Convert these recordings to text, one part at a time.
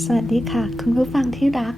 สวัสดีค่ะ คุณผู้ฟังที่รัก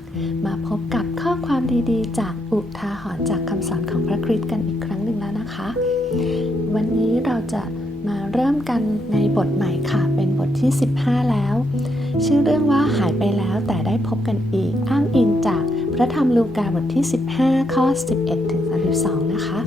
มาพบกับข้อความดีๆ จากอุทาหรณ์จากคำสอนของพระคริสต์กันอีกครั้งหนึ่งแล้วนะคะ วันนี้เราจะมาเริ่มกันในบทใหม่ค่ะ เป็นบทที่ 15 แล้ว ชื่อเรื่องว่าหายไปแล้วแต่ได้พบกันอีกอ้างอิงจากพระธรรมลูกาบทที่ 15 ข้อ 11ถึง32 นะคะ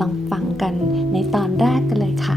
ลองฟังกันในตอนแรกกันเลยค่ะ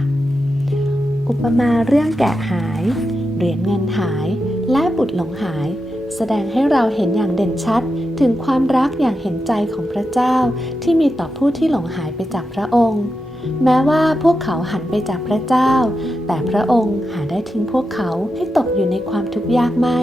อุปมาเรื่องแกะหาย เหรียญเงินหายและบุตร หลงหาย แสดงให้เราเห็นอย่างเด่นชัด ถึงความรักอย่างเห็นใจของพระเจ้า ที่มีต่อผู้ที่หลงหายไปจากพระองค์ แม้ว่าพวกเขาหันไปจากพระเจ้า แต่พระองค์หาได้ทิ้งพวกเขาให้ตกอยู่ในความทุกข์ยากไม่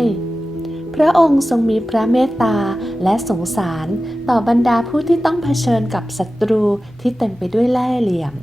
พระองค์ทรงมีพระเมตตาและสงสาร ต่อบรรดาผู้ที่ต้องเผชิญกับศัตรูที่เต็มไปด้วยแล่เหลี่ยม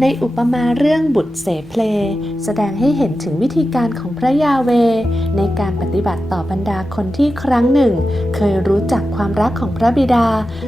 ในอุปมาเรื่องบุตรเสเพล แสดงให้เห็นถึงวิธีการของพระยาเว ในการปฏิบัติต่อบรรดาคนที่ครั้งหนึ่ง เคยรู้จักความรักของพระบิดา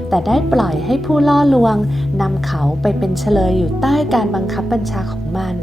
แต่ได้ปล่อยให้ผู้ล่อลวงนำเขาไปเป็นเฉลยอยู่ใต้การบังคับบัญชาของมัน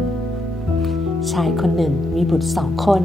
ชายคนหนึ่งมีบุตรสองคน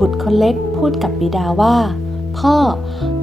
บุตรคนเล็กพูดกับบิดาว่า พ่อ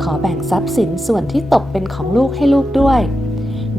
ขอแบ่งทรัพย์สินส่วนที่ตกเป็นของลูกให้ลูกด้วย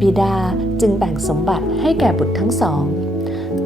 บิดาจึงแบ่งสมบัติให้แก่บุตรทั้งสอง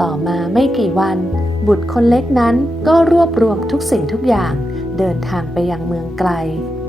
ต่อมาไม่กี่วัน บุตรคนเล็กนั้นก็รวบรวมทุกสิ่งทุกอย่าง เดินทางไปยังเมืองไกล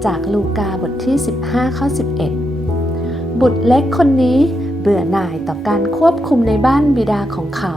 จากลูกาบทที่ 15ข้อ11 บุตรเล็กคนนี้เบื่อหน่ายต่อการควบคุมในบ้านบิดาของเขา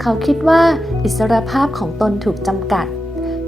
เขาคิดว่าอิสรภาพของตนถูกจำกัด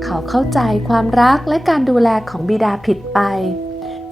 เขาเข้าใจความรักและการดูแลของบิดาผิดไป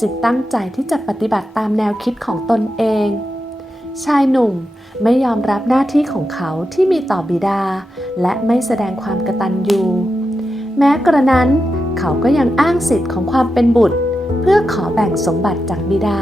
จึงตั้งใจที่จะปฏิบัติตามแนวคิดของตนเอง ชายหนุ่มไม่ยอมรับหน้าที่ของเขาที่มีต่อบิดา และไม่แสดงความกตัญญูแม้กระนั้นเขาก็ยังอ้างสิทธิ์ของความเป็นบุตร เพื่อขอแบ่งสมบัติจากบิดา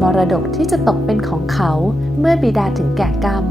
มรดกที่จะตกเป็นของเขาเมื่อบิดาถึงแก่กรรม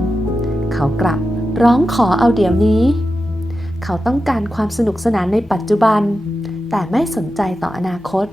เขากลับร้องขอเอาเดี๋ยวนี้ เขาต้องการความสนุกสนานในปัจจุบัน แต่ไม่สนใจต่ออนาคต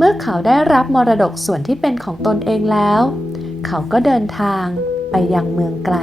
เมื่อเขาได้รับมรดกส่วนที่เป็นของตนเองแล้ว เขาก็เดินทางไปยังเมืองไกล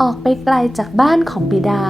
ออกไปไกลจากบ้านของบิดา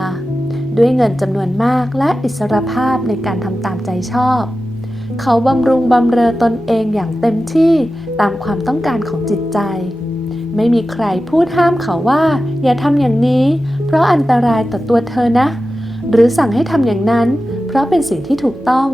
ด้วยเงินจำนวนมากและอิสรภาพในการทำตามใจชอบ เขาบำรุงบำเรอตนเองอย่างเต็มที่ตามความต้องการของจิตใจ ไม่มีใครพูดห้ามเขาว่า อย่าทำอย่างนี้ เพราะอันตรายต่อตัวเธอนะ หรือสั่งให้ทำอย่างนั้น เพราะเป็นสิ่งที่ถูกต้อง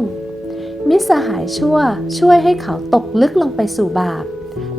มิสหายชั่วช่วยให้เขาตกลึกลงไปสู่บาป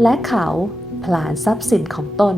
และเขาผลาญทรัพย์สินของตน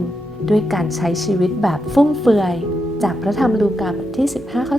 ด้วยการใช้ชีวิตแบบฟุ่มเฟือย จากพระธรรมลูกาบทที่ 15ข้อ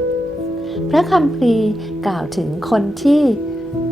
13 พระคัมภีร์กล่าวถึงคนที่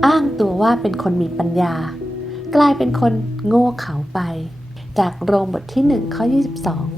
อ้างตัวว่าเป็นคนมีปัญญา กลายเป็นคนโง่เขลาไป จากโรมบทที่1ข้อ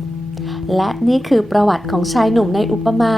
22 และนี่คือประวัติของชายหนุ่มในอุปมา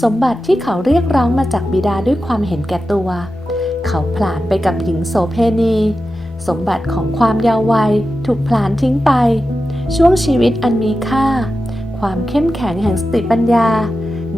สมบัติที่เขาเรียกร้องมาจากบิดาด้วยความเห็นแก่ตัว เขาผลาญไปกับหญิงโสเพณี สมบัติของความยาววัยถูกผลาญทิ้งไป ช่วงชีวิตอันมีค่า ความเข้มแข็งแห่งสติปัญญา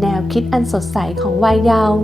แนวคิดอันสดใสของวัยเยาว์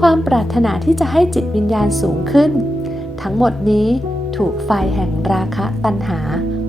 ความปรารถนาที่จะให้จิตวิญญาณสูงขึ้น ทั้งหมดนี้ถูกไฟแห่งราคะตัณหา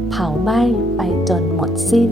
เผาไหม้ไปจนหมดสิ้น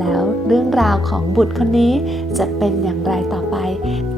แล้วเรื่องราวของบุตรคนนี้จะเป็นอย่างไรต่อไป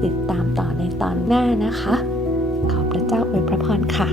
ติดตามต่อในตอนหน้านะคะ ขอพระเจ้าอวยพระพรค่ะ